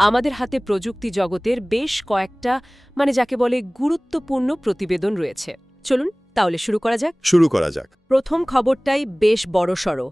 আমাদের হাতে প্রযুক্তি জগতের বেশ কয়েকটা মানে যাকে বলে গুরুত্বপূর্ণ প্রতিবেদন রয়েছে। চলুন তাহলে শুরু করা যাক। শুরু করা যাক। প্রথম খবরটাই বেশ বড়সড়।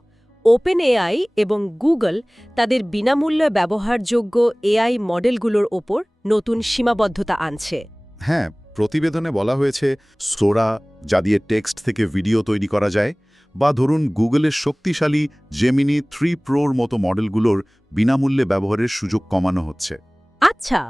ওপেন এআই এবং গুগল তাদের বিনামূল্যে ব্যবহারযোগ্য এআই মডেলগুলোর ওপর নতুন সীমাবদ্ধতা আনছে। হ্যাঁ প্রতিবেদনে বলা হয়েছে সোরা যা দিয়ে টেক্সট থেকে ভিডিও তৈরি করা যায় বা ধরুন গুগলের শক্তিশালী জেমিনি থ্রি প্রোর মতো মডেলগুলোর বিনামূল্যে ব্যবহারের সুযোগ কমানো হচ্ছে। আচ্ছা।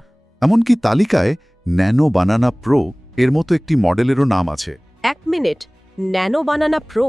এমনকি তালিকায় ন্যানো বানানা প্রো এর মতো একটি মডেলেরও নাম আছে। এক মিনিট ন্যানো বানানা প্রো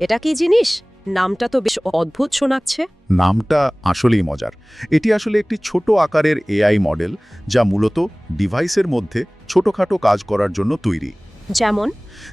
এটা কি জিনিস? নামটা তো বেশ অদ্ভুত শোনাচ্ছে। নামটা আসলেই মজার। এটি আসলে একটি ছোট আকারের এআই মডেল যা মূলত ডিভাইসের মধ্যে ছোটখাটো কাজ করার জন্য তৈরি। যেমন?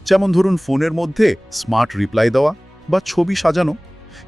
যেমন ধরুন ফোনের মধ্যে স্মার্ট রিপ্লাই দেওয়া বা ছবি সাজানো।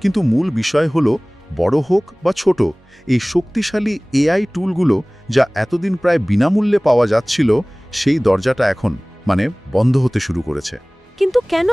কিন্তু মূল বিষয় হলো বড় হোক বা ছোট এই শক্তিশালী এআই টুলগুলো যা এতদিন প্রায় বিনামূল্যে পাওয়া যাচ্ছিল সেই দরজাটা এখন মানে বন্ধ হতে শুরু করেছে। কিন্তু কেন?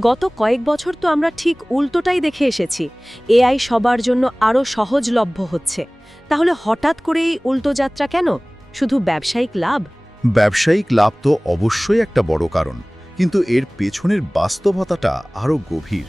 গত কয়েক বছর তো আমরা ঠিক উল্টোটাই দেখে এসেছি। এআই সবার জন্য আরও সহজলভ্য হচ্ছে। তাহলে হঠাৎ করে এই উল্টো যাত্রা কেন? শুধু ব্যবসায়িক লাভ? ব্যবসায়িক লাভ তো অবশ্যই একটা বড় কারণ কিন্তু এর পেছনের বাস্তবতাটা আরও গভীর।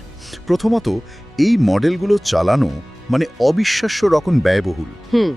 প্রথমত এই মডেলগুলো চালানো মানে অবিশ্বাস্য রকম ব্যয়বহুল। হুম।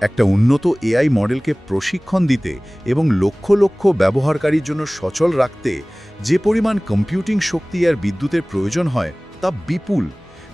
একটা উন্নত এআই মডেলকে প্রশিক্ষণ দিতে এবং লক্ষ লক্ষ ব্যবহারকারীর জন্য সচল রাখতে যে পরিমাণ কম্পিউটিং শক্তি আর বিদ্যুতের প্রয়োজন হয় তা বিপুল।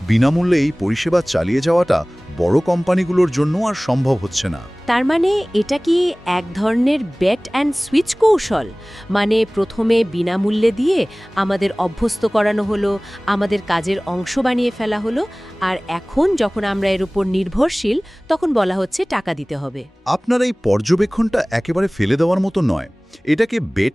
বিনামূল্যে এই পরিষেবা চালিয়ে যাওয়াটা বড় কোম্পানিগুলোর জন্য আর সম্ভব হচ্ছে না। তার মানে এটা কি এক ধরনের বেট অ্যান্ড সুইচ কৌশল? মানে প্রথমে বিনামূল্যে দিয়ে আমাদের অভ্যস্ত করানো হলো আমাদের কাজের অংশ বানিয়ে ফেলা হলো আর এখন যখন আমরা এর উপর নির্ভরশীল তখন বলা হচ্ছে টাকা দিতে হবে। আপনার এই পর্যবেক্ষণটা একেবারে ফেলে দেওয়ার মতো নয়। এটাকে বেট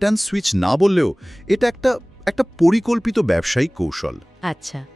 অ্যান্ড সুইচ না বললেও এটা একটা একটা পরিকল্পিত ব্যবসায়িক কৌশল। আচ্ছা।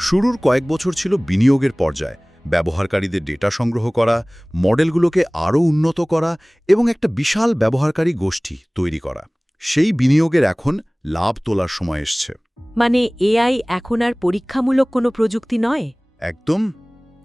শুরুর কয়েক বছর ছিল বিনিয়োগের পর্যায়। ব্যবহারকারীদের ডেটা সংগ্রহ করা মডেলগুলোকে আরও উন্নত করা এবং একটা বিশাল ব্যবহারকারী গোষ্ঠী তৈরি করা। সেই বিনিয়োগের এখন লাভ তোলার সময় এসছে। মানে এআই এখন আর পরীক্ষামূলক কোনো প্রযুক্তি নয়? একদম।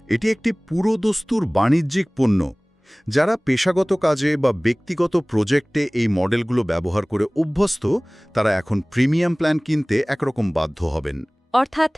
এটি একটি পুরোদস্তুর বাণিজ্যিক পণ্য। যারা পেশাগত কাজে বা ব্যক্তিগত প্রজেক্টে এই মডেলগুলো ব্যবহার করে অভ্যস্ত তারা এখন প্রিমিয়াম প্ল্যান কিনতে একরকম বাধ্য হবেন। অর্থাৎ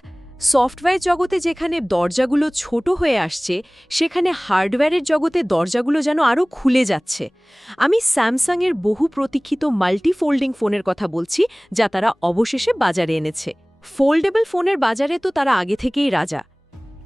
সফটওয়্যার জগতে যেখানে দরজাগুলো ছোট হয়ে আসছে, সেখানে হার্ডওয়্যারের জগতে দরজাগুলো যেন আরও খুলে যাচ্ছে। আমি স্যামসাংয়ের বহু প্রতীক্ষিত মাল্টিফোল্ডিং ফোনের কথা বলছি, যা তারা অবশেষে বাজারে এনেছে। ফোল্ডেবল ফোনের বাজারে তো তারা আগে থেকেই রাজা।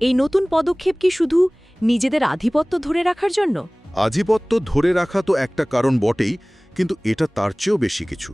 এই নতুন পদক্ষেপ কি শুধু নিজেদের আধিপত্য ধরে রাখার জন্য? আধিপত্য ধরে রাখা তো একটা কারণ বটেই, কিন্তু এটা তার চেয়েও বেশি কিছু।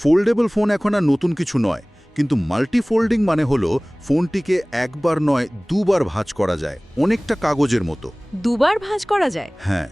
ফোল্ডেবল ফোন এখন আর নতুন কিছু নয় কিন্তু মাল্টিফোল্ডিং মানে হলো ফোনটিকে একবার নয় দুবার ভাঁজ করা যায় অনেকটা কাগজের মতো। দুবার ভাঁজ করা যায়? হ্যাঁ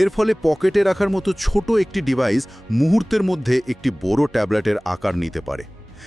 এর ফলে পকেটে রাখার মতো ছোট একটি ডিভাইস মুহূর্তের মধ্যে একটি বড় ট্যাবলেটের আকার নিতে পারে।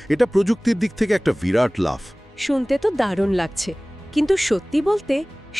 এটা প্রযুক্তির দিক থেকে একটা বিরাট লাভ শুনতে তো দারুণ লাগছে কিন্তু সত্যি বলতে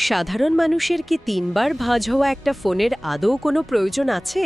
সাধারণ মানুষের কি তিনবার ভাঁজ হওয়া একটা ফোনের আদৌ কোনো প্রয়োজন আছে?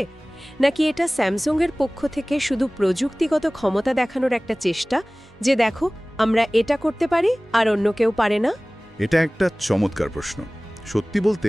নাকি এটা স্যামসংয়ের পক্ষ থেকে শুধু প্রযুক্তিগত ক্ষমতা দেখানোর একটা চেষ্টা? যে দেখো আমরা এটা করতে পারি আর অন্য কেউ পারে না? এটা একটা চমৎকার প্রশ্ন। সত্যি বলতে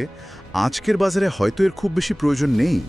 আজকের বাজারে হয়তো এর খুব বেশি প্রয়োজন নেই।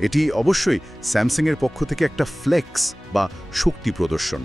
এটি অবশ্যই স্যামসাংয়ের পক্ষ থেকে একটা ফ্লেক্স বা শক্তি প্রদর্শন।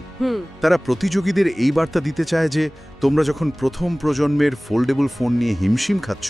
তারা প্রতিযোগীদের এই বার্তা দিতে চায় যে তোমরা যখন প্রথম প্রজন্মের ফোল্ডেবল ফোন নিয়ে হিমশিম খাচ্ছ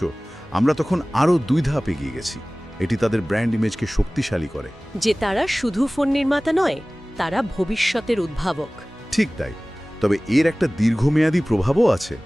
আমরা তখন আরও দুই ধাপ এগিয়ে গেছি। এটি তাদের ব্র্যান্ড ইমেজকে শক্তিশালী করে। যে তারা শুধু ফোন নির্মাতা নয় তারা ভবিষ্যতের উদ্ভাবক। ঠিক তাই। তবে এর একটা দীর্ঘমেয়াদী প্রভাবও আছে।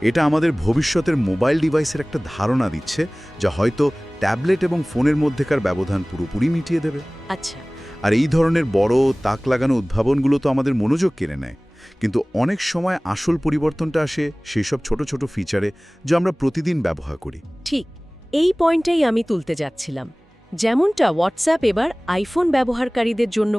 এটা আমাদের ভবিষ্যতের মোবাইল ডিভাইসের একটা ধারণা দিচ্ছে যা হয়তো ট্যাবলেট এবং ফোনের মধ্যেকার ব্যবধান পুরোপুরি মিটিয়ে দেবে। আচ্ছা। আর এই ধরনের বড় তাক লাগানো উদ্ভাবনগুলো তো আমাদের মনোযোগ কেড়ে নেয়। কিন্তু অনেক সময় আসল পরিবর্তনটা আসে সেই সব ছোট ছোট ফিচারে যা আমরা প্রতিদিন ব্যবহার করি। ঠিক। এই পয়েন্টটাই আমি তুলতে যাচ্ছিলাম। যেমনটা হোয়াটসঅ্যাপ এবার আইফোন ব্যবহারকারীদের জন্য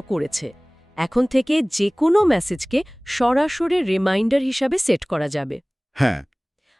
করেছে। এখন থেকে যে কোনো মেসেজকে সরাসরি রিমাইন্ডার হিসাবে সেট করা যাবে। হ্যাঁ।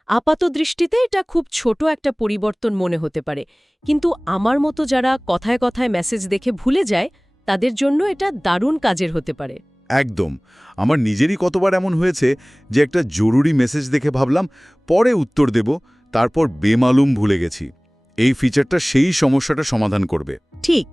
আপাত দৃষ্টিতে এটা খুব ছোট একটা পরিবর্তন মনে হতে পারে। কিন্তু আমার মতো যারা কথায় কথায় মেসেজ দেখে ভুলে যায় তাদের জন্য এটা দারুণ কাজের হতে পারে। একদম। আমার নিজেরই কতবার এমন হয়েছে যে একটা জরুরি মেসেজ দেখে ভাবলাম পরে উত্তর দেব তারপর বেমালুম ভুলে গেছি। এই ফিচারটা সেই সমস্যাটা সমাধান করবে। ঠিক।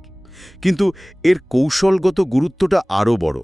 কিন্তু এর কৌশলগত গুরুত্বটা আরও বড়।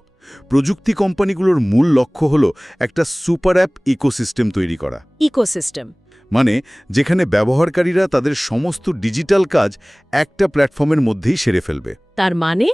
প্রযুক্তি কোম্পানিগুলোর মূল লক্ষ্য হল একটা সুপার অ্যাপ ইকোসিস্টেম তৈরি করা। ইকোসিস্টেম মানে যেখানে ব্যবহারকারীরা তাদের সমস্ত ডিজিটাল কাজ একটা প্ল্যাটফর্মের মধ্যেই সেরে ফেলবে। তার মানে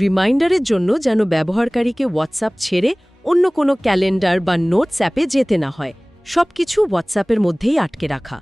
রিমাইন্ডারের জন্য যেন ব্যবহারকারীকে হোয়াটসঅ্যাপ ছেড়ে অন্য কোনো ক্যালেন্ডার বা নোটস অ্যাপে যেতে না হয়। সবকিছু হোয়াটসঅ্যাপের মধ্যেই আটকে রাখা।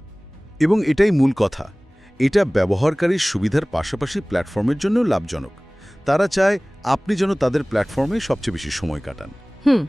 এবং এটাই মূল কথা। এটা ব্যবহারকারীর সুবিধার পাশাপাশি প্ল্যাটফর্মের জন্যও লাভজনক। তারা চায় আপনি যেন তাদের প্ল্যাটফর্মে সবচেয়ে বেশি সময় কাটান। হুম।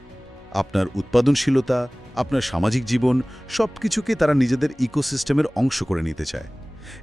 আপনার উৎপাদনশীলতা আপনার সামাজিক জীবন সব কিছুকে তারা নিজেদের ইকোসিস্টেমের অংশ করে নিতে চায়।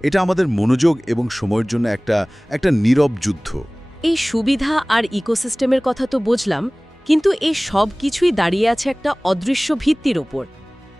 এটা আমাদের মনোযোগ এবং সময়ের জন্য একটা একটা নীরব যুদ্ধ। এই সুবিধা আর ইকোসিস্টেমের কথা তো বুঝলাম কিন্তু এই সব কিছুই দাঁড়িয়ে আছে একটা অদৃশ্য ভিত্তির ওপর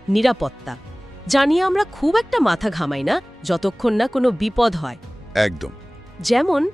নিরাপত্তা। জানিয়ে আমরা খুব একটা মাথা ঘামাই না যতক্ষণ না কোনো বিপদ হয়। একদম। যেমন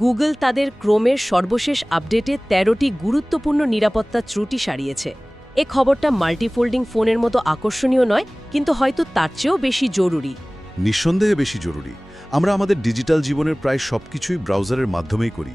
গুগল তাদের ক্রোমের সর্বশেষ আপডেটে ১৩টি গুরুত্বপূর্ণ নিরাপত্তা ত্রুটি সারিয়েছে। এ খবরটা মাল্টিফোল্ডিং ফোনের মতো আকর্ষণীয় নয় কিন্তু হয়তো তার চেয়েও বেশি জরুরি। নিঃসন্দেহে বেশি জরুরি। আমরা আমাদের ডিজিটাল জীবনের প্রায় সবকিছুই ব্রাউজারের মাধ্যমেই করি।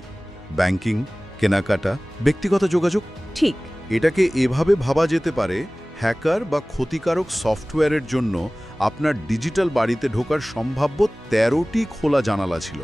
ব্যাংকিং কেনাকাটা ব্যক্তিগত যোগাযোগ। ঠিক। এটাকে এভাবে ভাবা যেতে পারে হ্যাকার বা ক্ষতিকারক সফটওয়্যারের জন্য আপনার ডিজিটাল বাড়িতে ঢোকার সম্ভাব্য ১৩টি খোলা জানালা ছিল।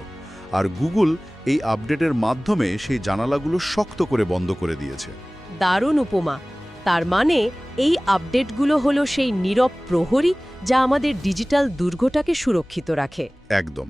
আর গুগল এই আপডেটের মাধ্যমে সেই জানালাগুলো শক্ত করে বন্ধ করে দিয়েছে। দারুণ উপমা। তার মানে এই আপডেটগুলো হলো সেই নীরব প্রহরী যা আমাদের ডিজিটাল দুর্গটাকে সুরক্ষিত রাখে। একদম।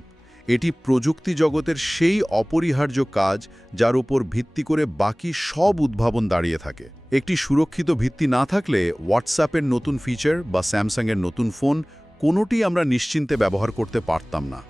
এটি প্রযুক্তি জগতের সেই অপরিহার্য কাজ যার উপর ভিত্তি করে বাকি সব উদ্ভাবন দাঁড়িয়ে থাকে। একটি সুরক্ষিত ভিত্তি না থাকলে হোয়াটসঅ্যাপের নতুন ফিচার বা স্যামসাংয়ের নতুন ফোন কোনোটি আমরা নিশ্চিন্তে ব্যবহার করতে পারতাম না।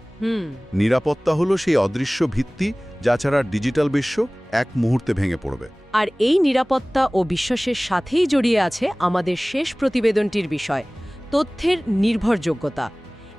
নিরাপত্তা হলো সেই অদৃশ্য ভিত্তি যা ছাড়া ডিজিটাল বিশ্ব এক মুহূর্তে ভেঙে পড়বে। আর এই নিরাপত্তা ও বিশ্বাসের সাথেই জড়িয়ে আছে আমাদের শেষ প্রতিবেদনটির বিষয় তথ্যের নির্ভরযোগ্যতা।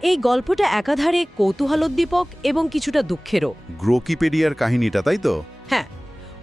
এই গল্পটা একাধারে কৌতূহলোদ্দীপক এবং কিছুটা দুঃখেরও। গ্রোকিপেডিয়ার কাহিনীটা তাই তো? হ্যাঁ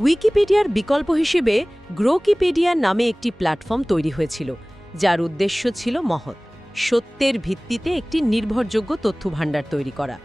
উইকিপিডিয়ার বিকল্প হিসেবে গ্রোকিপিডিয়া নামে একটি প্ল্যাটফর্ম তৈরি হয়েছিল যার উদ্দেশ্য ছিল মহৎ সত্যের ভিত্তিতে একটি নির্ভরযোগ্য তথ্য ভাণ্ডার তৈরি করা।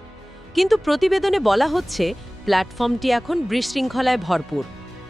কিন্তু প্রতিবেদনে বলা হচ্ছে প্ল্যাটফর্মটি এখন বিশৃঙ্খলায় ভরপুর।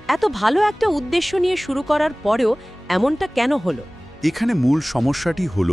এত ভালো একটা উদ্দেশ্য নিয়ে শুরু করার পরেও এমনটা কেন হলো? এখানে মূল সমস্যাটি হল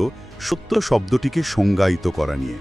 সত্য শব্দটিকে সংজ্ঞায়িত করা নিয়ে।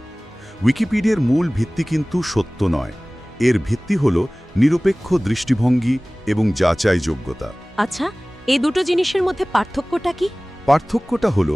উইকিপিডিয়ার মূল ভিত্তি কিন্তু সত্য নয়। এর ভিত্তি হল নিরপেক্ষ দৃষ্টিভঙ্গি এবং যাচাই যোগ্যতা আচ্ছা এই দুটো জিনিসের মধ্যে পার্থক্যটা কি? পার্থক্যটা হল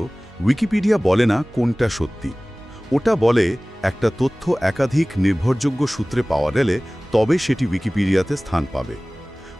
উইকিপিডিয়া বলে না কোনটা সত্যি। ওটা বলে একটা তথ্য একাধিক নির্ভরযোগ্য সূত্রে পাওয়া গেলে তবে সেটি উইকিপিডিয়াতে স্থান পাবে।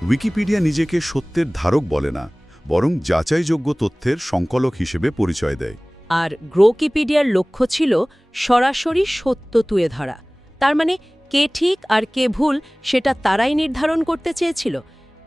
উইকিপিডিয়া নিজেকে সত্যের ধারক বলে না বরং যাচাইযোগ্য তথ্যের সংকলক হিসেবে পরিচয় দেয়। আর গ্রোকিপিডিয়ার লক্ষ্য ছিল সরাসরি সত্য তুলে ধরা। তার মানে কে ঠিক আর কে ভুল সেটা তারাই নির্ধারণ করতে চেয়েছিল।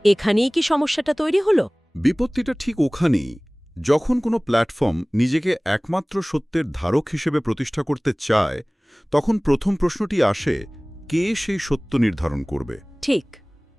এখানেই কি সমস্যাটা তৈরি হলো? বিপত্তিটা ঠিক ওখানেই যখন কোনো প্ল্যাটফর্ম নিজেকে একমাত্র সত্যের ধারক হিসেবে প্রতিষ্ঠা করতে চায় তখন প্রথম প্রশ্নটি আসে কে সেই সত্য নির্ধারণ করবে? ঠিক।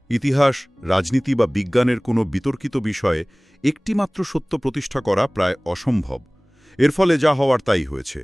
ইতিহাস রাজনীতি বা বিজ্ঞানের কোনো বিতর্কিত বিষয়ে একটিমাত্র সত্য প্রতিষ্ঠা করা প্রায় অসম্ভব। এর ফলে যা হওয়ার তাই হয়েছে।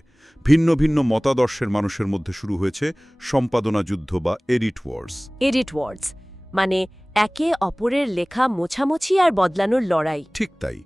ভিন্ন ভিন্ন মতাদর্শের মানুষের মধ্যে শুরু হয়েছে সম্পাদনা যুদ্ধ বা এডিট ওয়ার্স। এডিট ওয়ার্ডস মানে একে অপরের লেখা মোছামুছি আর বদলানোর লড়াই। ঠিক তাই।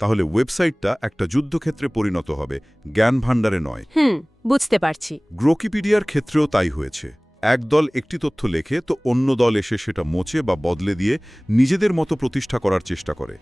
তাহলে ওয়েবসাইটটা একটা যুদ্ধক্ষেত্রে পরিণত হবে জ্ঞান ভাণ্ডারে নয়। হুম বুঝতে পারছি। গ্রোকিপিডিয়ার ক্ষেত্রেও তাই হয়েছে। এক দল একটি তথ্য লেখে তো অন্য দল এসে সেটা মোচে বা বদলে দিয়ে নিজেদের মতো প্রতিষ্ঠা করার চেষ্টা করে।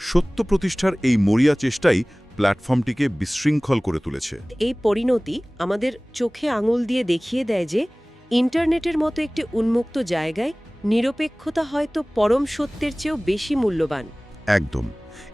সত্য প্রতিষ্ঠার এই মরিয়া চেষ্টাই প্ল্যাটফর্মটিকে বিশৃঙ্খল করে তুলেছে। এই পরিণতি আমাদের চোখে আঙুল দিয়ে দেখিয়ে দেয় যে ইন্টারনেটের মতো একটি উন্মুক্ত জায়গায় নিরপেক্ষতা হয়তো পরম সত্যের চেয়েও বেশি মূল্যবান। একদম।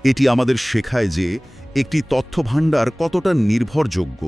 এটি আমাদের শেখায় যে একটি তথ্যভাণ্ডার কতটা নির্ভরযোগ্য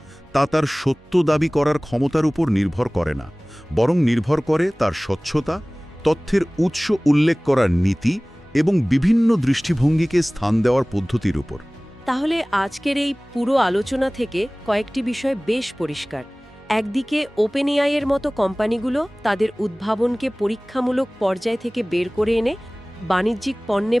তা তার সত্য দাবি করার ক্ষমতার উপর নির্ভর করে না বরং নির্ভর করে তার স্বচ্ছতা তথ্যের উৎস উল্লেখ করার নীতি এবং বিভিন্ন দৃষ্টিভঙ্গিকে স্থান দেওয়ার পদ্ধতির উপর। তাহলে আজকের এই পুরো আলোচনা থেকে কয়েকটি বিষয় বেশ পরিষ্কার। একদিকে ওপেন এর মতো কোম্পানিগুলো তাদের উদ্ভাবনকে পরীক্ষামূলক পর্যায় থেকে বের করে এনে বাণিজ্যিক পণ্যে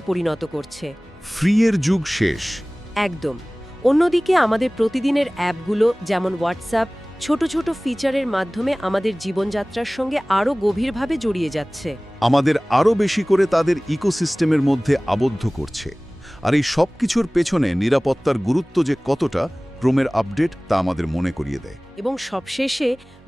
পরিণত করছে। ফ্রি এর যুগ শেষ। একদম। অন্যদিকে আমাদের প্রতিদিনের অ্যাপগুলো যেমন হোয়াটসঅ্যাপ ছোট ছোট ফিচারের মাধ্যমে আমাদের জীবনযাত্রার সঙ্গে আরও গভীরভাবে জড়িয়ে যাচ্ছে। আমাদের আরও বেশি করে তাদের ইকোসিস্টেমের মধ্যে আবদ্ধ করছে। আর এই সব কিছুর পেছনে নিরাপত্তার গুরুত্ব যে কতটা ক্রোমের আপডেট তা আমাদের মনে করিয়ে দেয়। এবং সবশেষে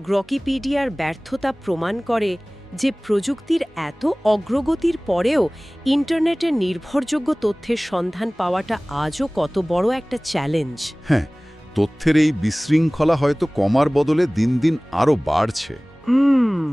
গ্রকিপিডিয়ার ব্যর্থতা প্রমাণ করে যে প্রযুক্তির এত অগ্রগতির পরেও ইন্টারনেটের নির্ভরযোগ্য তথ্যের সন্ধান পাওয়াটা আজও কত বড় একটা চ্যালেঞ্জ। হ্যাঁ তথ্যের এই বিশৃঙ্খলা হয়তো কমার বদলে দিন দিন আরও বাড়ছে।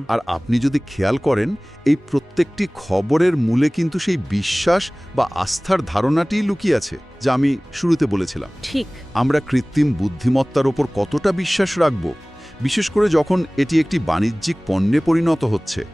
আর আপনি যদি খেয়াল করেন এই প্রত্যেকটি খবরের মূলে কিন্তু সেই বিশ্বাস বা আস্থার ধারণাটিই লুকিয়ে আছে যা আমি শুরুতে বলেছিলাম। ঠিক। আমরা কৃত্রিম বুদ্ধিমত্তার ওপর কতটা বিশ্বাস রাখব? বিশেষ করে যখন এটি একটি বাণিজ্যিক পণ্যে পরিণত হচ্ছে।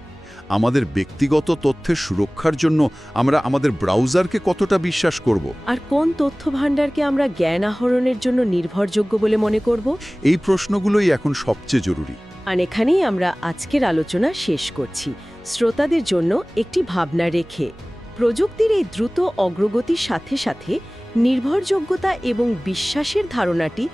আমাদের ব্যক্তিগত তথ্যের সুরক্ষার জন্য আমরা আমাদের ব্রাউজারকে কতটা বিশ্বাস করব? আর কোন তথ্য ভাণ্ডারকে আমরা জ্ঞান আহরণের জন্য নির্ভরযোগ্য বলে মনে করব? এই প্রশ্নগুলোই এখন সবচেয়ে জরুরি। আর এখানেই আমরা আজকের আলোচনা শেষ করছি। শ্রোতাদের জন্য একটি ভাবনা রেখে। প্রযুক্তির এই দ্রুত অগ্রগতির সাথে সাথে নির্ভরযোগ্যতা এবং বিশ্বাসের ধারণাটি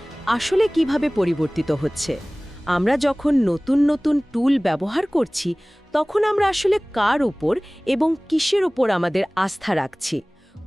আসলে কীভাবে পরিবর্তিত হচ্ছে? আমরা যখন নতুন নতুন টুল ব্যবহার করছি, তখন আমরা আসলে কার উপর এবং কিসের উপর আমাদের আস্থা রাখছি?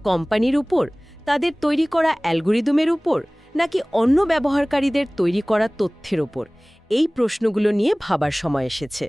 কোম্পানির উপর? তাদের তৈরি করা অ্যালগোরিদমের উপর? নাকি অন্য ব্যবহারকারীদের তৈরি করা তথ্যের উপর? এই প্রশ্নগুলো নিয়ে ভাবার সময় এসেছে।